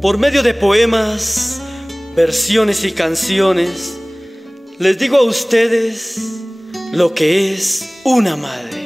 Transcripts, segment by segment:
Por medio de poemas, versiones y canciones, les digo a ustedes lo que es una madre.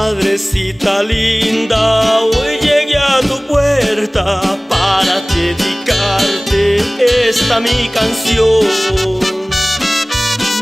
Madrecita linda, hoy llegué a tu puerta para dedicarte esta mi canción.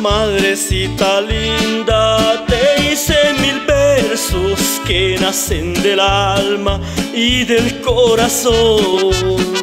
Madrecita linda, te hice mil versos que nacen del alma y del corazón.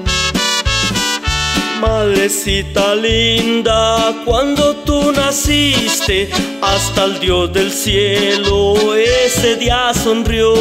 Madrecita linda, cuando tú naciste, hasta el Dios del cielo ese día sonrió.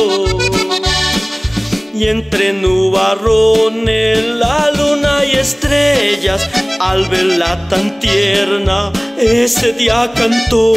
Y entre nubarrones, la luna y estrellas, al verla tan tierna, ese día cantó.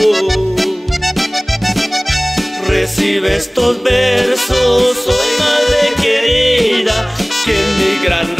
Recibe estos versos, soy madre querida,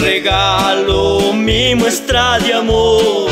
regalo, mi muestra de amor.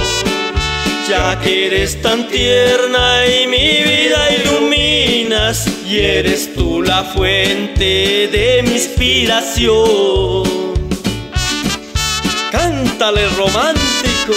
Ya que eres tan tierna y mi vida iluminas, y eres tú la fuente de mi inspiración. Cántale romántico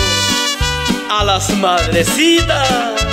a las madrecitas.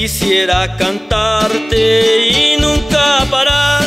Quisiera cantarte y nunca parar,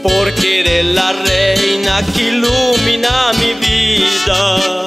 porque eres la reina que ilumina mi vida.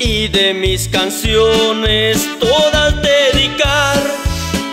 Y de mis canciones todas dedicar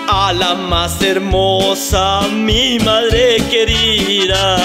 a la más hermosa, mi madre querida.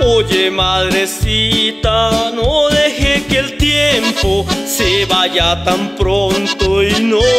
Oye, madrecita, no deje que el tiempo se vaya tan pronto y no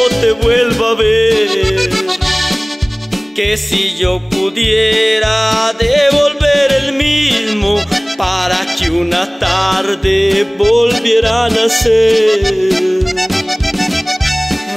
Que si yo pudiera devolver el mismo para que una tarde volviera a nacer.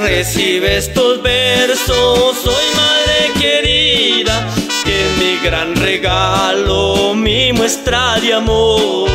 Recibe estos versos, soy madre querida, que mi gran regalo, mi muestra de amor.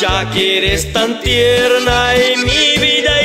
Ya que eres tan tierna y mi vida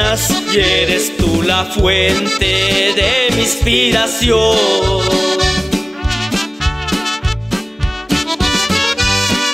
y eres tú la fuente de mi inspiración.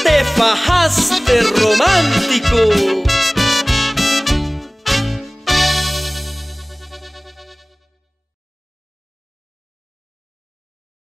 Te fajaste romántico.